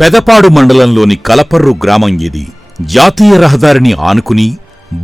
పెదపాడు మండలంలోని కలపర్రు గ్రామం ఇది జాతీయ రహదారిని ఆనుకుని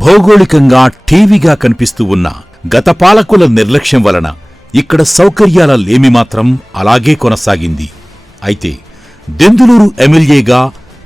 భౌగోళికంగా ఠీవిగా కనిపిస్తూ ఉన్న గత పాలకుల నిర్లక్ష్యం వలన ఇక్కడ సౌకర్యాల లేమి మాత్రం అలాగే కొనసాగింది. అయితే దెందులూరు ఎమ్మెల్యేగా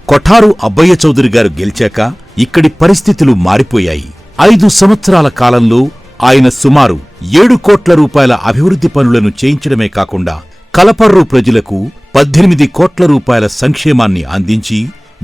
కొఠారు అబ్బయ్య చౌదరి గారు గెలిచాక ఇక్కడి పరిస్థితులు మారిపోయాయి. ఐదు సంవత్సరాల కాలంలో ఆయన సుమారు ఏడు కోట్ల రూపాయల అభివృద్ధి పనులను చేయించడమే కాకుండా కలపర్రు ప్రజలకు పద్దెనిమిది కోట్ల రూపాయల సంక్షేమాన్ని అందించి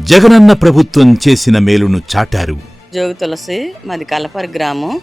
జగనన్న ప్రభుత్వం చేసిన మేలును చాటారు. జోగి తులసి మాది కలపరి గ్రామం.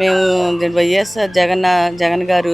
మేము వైఎస్ఆర్ జగన్ జగన్ గారు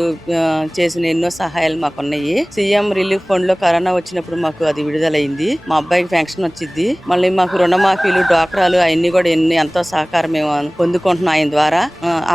చేసిన ఎన్నో సహాయాలు మాకు ఉన్నాయి సీఎం రిలీఫ్ ఫండ్లో కరోనా వచ్చినప్పుడు మాకు అది విడుదలైంది. మా అబ్బాయికి పెన్షన్ వచ్చింది మళ్ళీ మాకు రుణమాఫీలు డ్వాక్రాలు అవన్నీ కూడా ఎన్ని ఎంతో సహకారం మేము పొందుకుంటున్నాం ఆయన ద్వారా.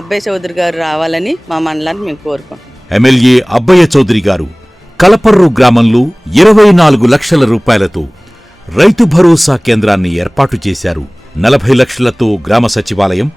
అబ్బాయి చౌదరి గారు రావాలని మా మండలాన్ని మేము కోరుకుంటున్నాం. ఎమ్మెల్యే అబ్బయ్య చౌదరి గారు కలపర్రు గ్రామంలో ఇరవై నాలుగు లక్షల రూపాయలతో రైతు భరోసా కేంద్రాన్ని ఏర్పాటు చేశారు. నలభై లక్షలతో గ్రామ సచివాలయం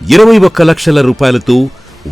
ఇరవై ఒక్క లక్షల రూపాయలతో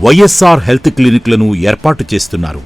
వైఎస్ఆర్ హెల్త్ క్లినిక్లను ఏర్పాటు చేస్తున్నారు.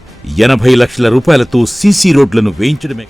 ఎనభై లక్షల రూపాయలతో సీసీ రోడ్లను వేయించడమే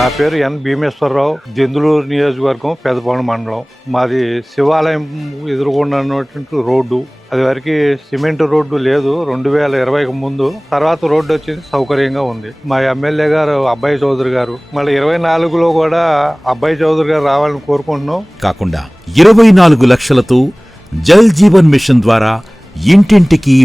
నా పేరు ఎన్ భీమేశ్వరరావు జందులూరు నియోజకవర్గం పెదపాడు మండలం. మాది శివాలయం ఎదుర్కొన్నటువంటి రోడ్డు. అది వరకు సిమెంట్ రోడ్డు లేదు రెండు వేల ఇరవైకి ముందు. తర్వాత రోడ్డు వచ్చింది సౌకర్యంగా ఉంది. మా ఎమ్మెల్యే గారు అబ్బాయి చౌదరి గారు. మళ్ళీ ఇరవై నాలుగులో కూడా అబ్బాయి చౌదరి గారు రావాలని కోరుకుంటున్నాం. కాకుండా ఇరవై నాలుగు లక్షలతో జల్ జీవన్ మిషన్ ద్వారా ఇంటింటికి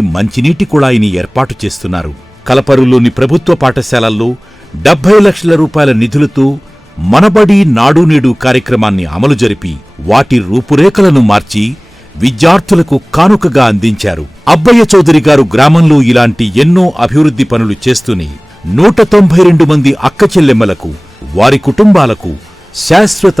మంచినీటి కుళాయిని ఏర్పాటు చేస్తున్నారు. కలపరులోని ప్రభుత్వ పాఠశాలల్లో డెబ్బై లక్షల రూపాయల నిధులతో మనబడి నాడు నేడు కార్యక్రమాన్ని అమలు జరిపి వాటి రూపురేఖలను మార్చి విద్యార్థులకు కానుకగా అందించారు. అబ్బయ్య చౌదరి గారు గ్రామంలో ఇలాంటి ఎన్నో అభివృద్ధి పనులు చేస్తూనే నూట తొంభై రెండు మంది అక్కచెల్లెమ్మలకు వారి కుటుంబాలకు శాశ్వత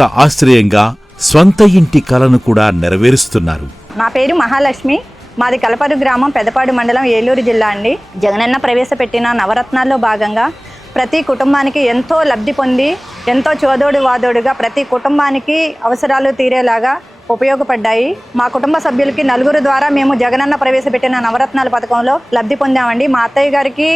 ఆశ్రయంగా స్వంత ఇంటి కలను కూడా నెరవేరుస్తున్నారు. నా పేరు మహాలక్ష్మి. మాది కలపరు గ్రామం పెదపాడు మండలం ఏలూరు జిల్లా అండి. జగనన్న ప్రవేశపెట్టిన నవరత్నాల్లో భాగంగా ప్రతి కుటుంబానికి ఎంతో లబ్ధి పొంది ఎంతో చోదోడు వాదోడుగా ప్రతి కుటుంబానికి అవసరాలు తీరేలాగా ఉపయోగపడ్డాయి. మా కుటుంబ సభ్యులకి నలుగురు ద్వారా మేము జగనన్న ప్రవేశపెట్టిన నవరత్నాల పథకంలో లబ్ధి పొందామండి. మా అత్తయ్య గారికి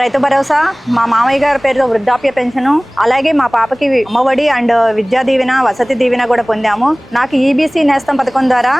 రైతు భరోసా మా మామయ్య గారి పేరుతో వృద్ధాప్య పెన్షన్ అలాగే మా పాపకి అమ్మఒడి అండ్ విద్యా దీవెన వసతి దీవెన కూడా పొందాము. నాకు ఈబీసీ నేస్తం పథకం ద్వారా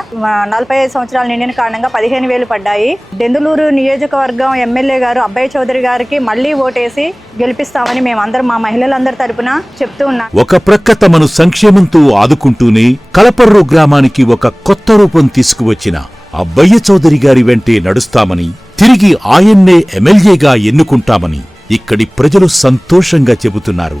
నలభై ఐదు సంవత్సరాలు నిండిన కారణంగా పదిహేను వేలు పడ్డాయి. దెందులూరు నియోజకవర్గం ఎమ్మెల్యే గారు అబ్బాయి చౌదరి గారికి మళ్ళీ ఓటేసి గెలిపిస్తామని మేమందరం మా మహిళలందరి తరపున చెప్తూ ఉన్నాం ఒక ప్రక్క తమను సంక్షేమంతో ఆదుకుంటూనే కలపర్రు గ్రామానికి ఒక కొత్త రూపం తీసుకువచ్చిన అబ్బయ్య చౌదరి గారి వెంటే నడుస్తామని తిరిగి ఆయన్నే ఎమ్మెల్యేగా ఎన్నుకుంటామని ఇక్కడి ప్రజలు సంతోషంగా చెబుతున్నారు.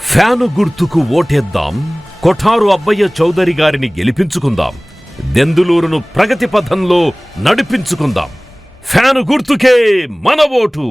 ఫ్యాను గుర్తుకు ఓటేద్దాం కొఠారు అబ్బయ్య చౌదరి గారిని గెలిపించుకుందాం దెందులూరును ప్రగతి పథంలో నడిపించుకుందాం. ఫ్యాను గుర్తుకే మన ఓటు!